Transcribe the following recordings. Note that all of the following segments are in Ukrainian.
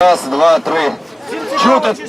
Раз, два, три. Чути?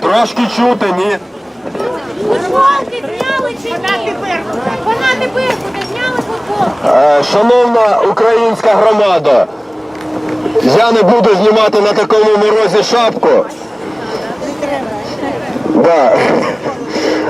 Трошки чути, ні. Е, Шановна українська громада, я не буду знімати на такому морозі шапку. Да.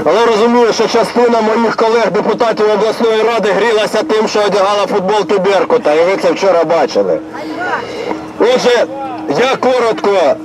Але розумію, що частина моїх колег, депутатів обласної ради, грілася тим, що одягала футболки Беркута, і ви це вчора бачили. Отже, я коротко,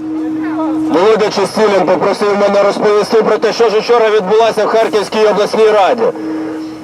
Володя Чистілін попросив мене розповісти про те, що ж вчора відбулося в Харківській обласній раді.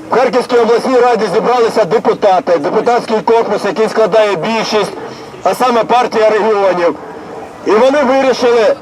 В Харківській обласній раді зібралися депутати, депутатський корпус, який складає більшість, а саме партія регіонів. І вони вирішили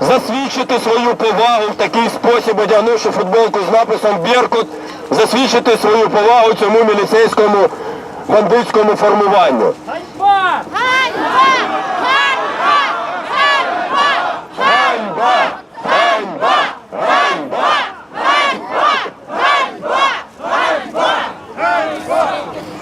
засвідчити свою повагу в такий спосіб, одягнувши футболку з написом Беркут, засвідчити свою повагу цьому міліцейському бандитському формуванню.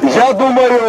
Я думаю,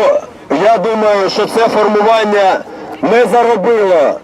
я думаю, що це формування не заробило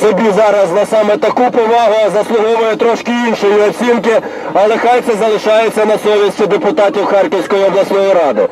собі зараз на саме таку повагу, а заслуговує трошки іншої оцінки, але хай це залишається на совісті депутатів Харківської обласної ради.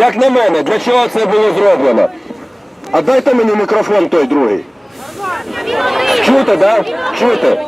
Як на мене, для чого це було зроблено? А дайте мені мікрофон той другий. Чути, да? Чути?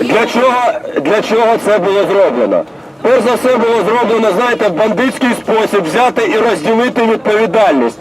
Для чого, для чого це було зроблено? Перш за все було зроблено, знаєте, в бандитський спосіб взяти і розділити відповідальність.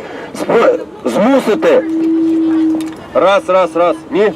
Змусити. Раз, раз, раз. Ні?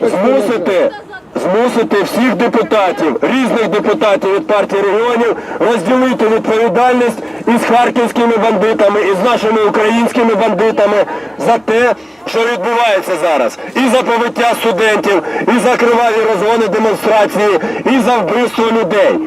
Змусити, змусити всіх депутатів, різних депутатів від партії регіонів розділити відповідальність із харківськими бандитами, і з нашими українськими бандитами за те, що відбувається зараз. І за побиття студентів, і за криваві розгони демонстрації, і за вбивство людей.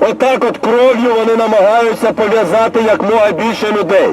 Отак от кров'ю вони намагаються пов'язати якмога більше людей.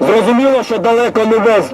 Зрозуміло, що далеко не весь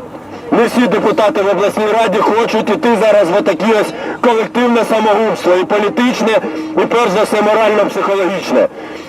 не всі депутати в обласній раді хочуть іти зараз в отакі ось колективне самогубство, і політичне, і перш за все морально-психологічне.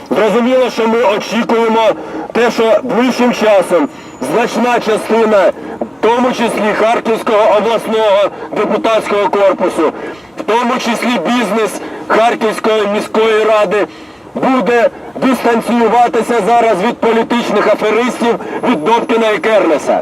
Зрозуміло, що ми очікуємо те, що ближчим часом значна частина, в тому числі Харківського обласного депутатського корпусу, в тому числі бізнес Харківської міської ради, буде дистанціюватися зараз від політичних аферистів, від Добкіна і Кернеса.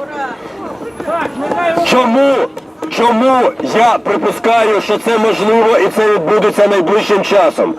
Чому? Чому я припускаю, що це можливо і це відбудеться найближчим часом?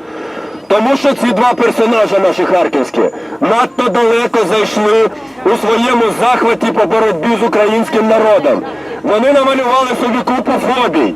Тому що ці два персонажі наші харківські надто далеко зайшли у своєму захваті по боротьбі з українським народом. Вони намалювали собі купу фобій.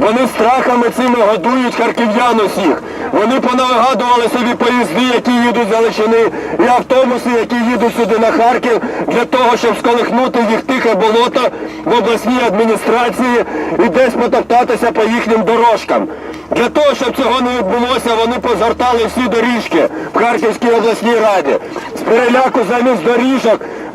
Вони страхами цими годують харків'ян усіх. Вони понавигадували собі поїзди, які їдуть з Галичини, і автобуси, які їдуть сюди на Харків, для того, щоб сколихнути їх тихе болото в обласній адміністрації і десь потоптатися по їхнім дорожкам. Для того, щоб цього не відбулося, вони позгортали всі доріжки в Харківській обласній раді. З переляку замість доріжок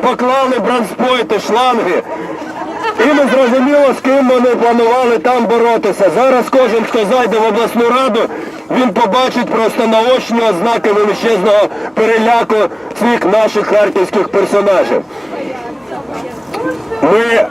поклали бранспойти, шланги. І не зрозуміло, з ким вони планували там боротися. Зараз кожен, хто зайде в обласну раду, він побачить просто наочні ознаки величезного переляку цих наших харківських персонажів. Ми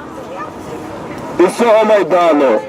із цього майдану,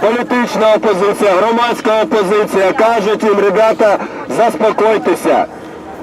політична опозиція, громадська опозиція кажуть їм, ребята, заспокойтеся.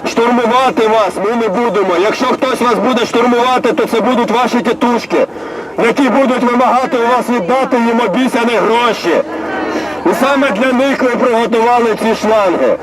Штурмувати вас ми не будемо. Якщо хтось вас буде штурмувати, то це будуть ваші тітушки, які будуть вимагати у вас віддати їм обіцяні гроші. І саме для них ви приготували ці шланги.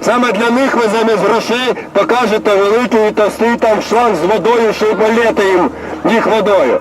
Саме для них ви замість грошей покажете великий і товстий там шланг з водою, що й полєте їм їх водою.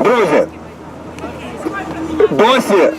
Друзі, досі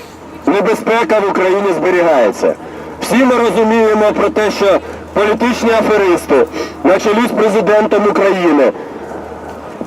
небезпека в Україні зберігається. Всі ми розуміємо про те, що політичні аферисти на чолі з президентом України,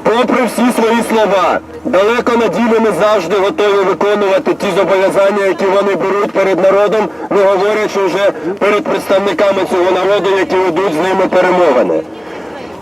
попри всі свої слова, далеко на ділі не завжди готові виконувати ті зобов'язання, які вони беруть перед народом, не говорячи вже перед представниками цього народу, які ведуть з ними перемовини.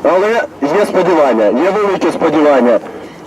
Але є сподівання, є велике сподівання,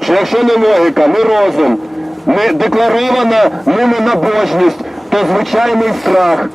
що якщо не логіка, не розум, не декларована ними набожність, то звичайний страх.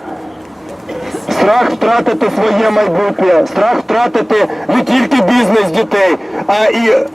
Страх втратити своє майбутнє, страх втратити не тільки бізнес дітей, а і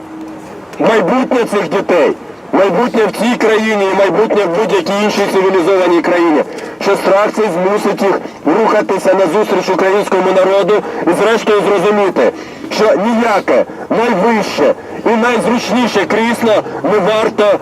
майбутнє цих дітей. майбутнє в цій країні і майбутнє в будь-якій іншій цивілізованій країні. Що страх цей змусить їх рухатися назустріч українському народу і зрештою зрозуміти, що ніяке найвище і найзручніше крісло не варто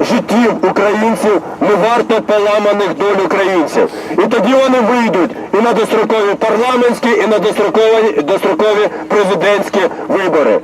життів українців, не варто поламаних доль українців. І тоді вони вийдуть і на дострокові парламентські, і на дострокові, дострокові президентські вибори.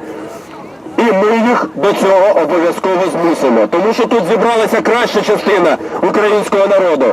І ми їх до цього обов'язково змусимо. Тому що тут зібралася краща частина українського народу,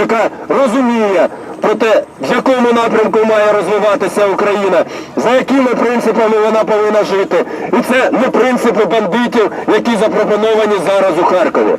яка розуміє про те, в якому напрямку має розвиватися Україна, за якими принципами вона повинна жити. І це не принципи бандитів, які запропоновані зараз у Харкові.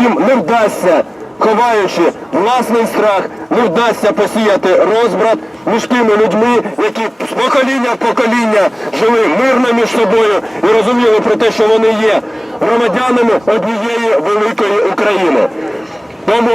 Їм не вдасться ховаючи власний страх, не вдасться посіяти розбрат між тими людьми, які з покоління в покоління жили мирно між собою і розуміли про те, що вони є громадянами однієї великої України. Тому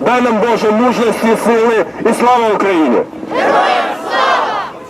дай нам Боже мужності, сили і слава Україні!